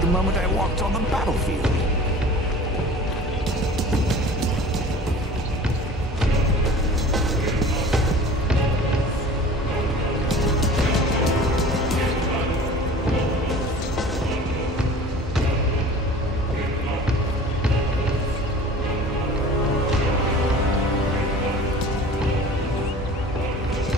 the moment I walked on the battlefield.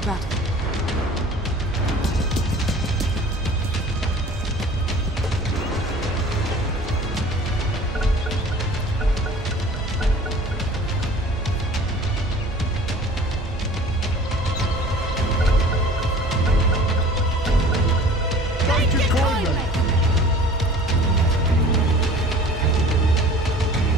To battle.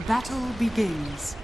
The battle begins.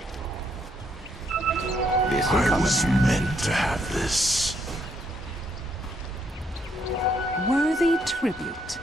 This I was meant to have this. Worthy tribute.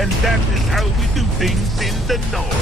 And that is how we do things in the North.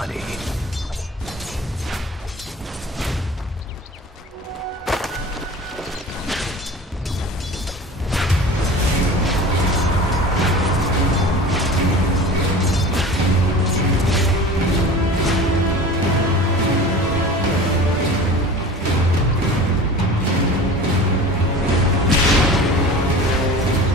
money.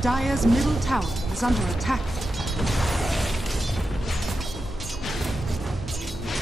Dire's middle tower is under attack.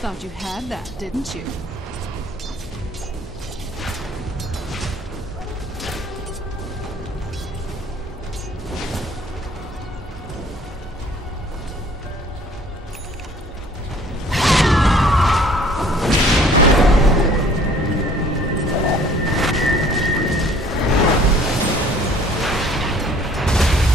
Thought you had that, didn't you?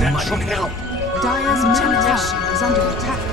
natural help. Dire's middle is under attack.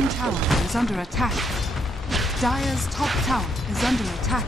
Bottom tower is under attack. Dire's top tower is under attack.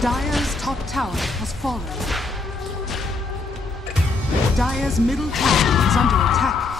Dire's top tower has fallen. Dire's middle tower is under attack.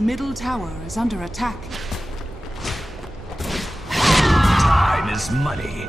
Middle tower is under attack. Time is money.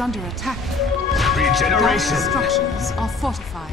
Is under attack. Regeneration. structures are fortified.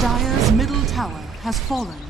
Dire's middle tower has fallen.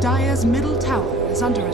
Dire's middle tower is under attack.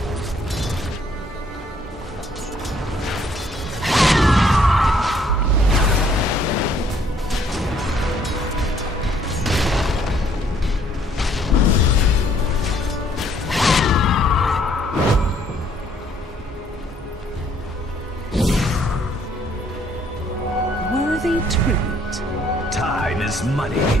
Worthy tribute. Time is money.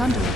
Under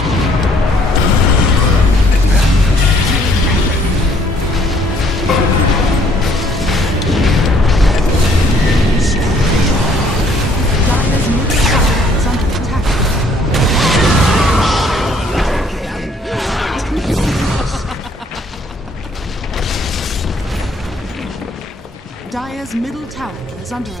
under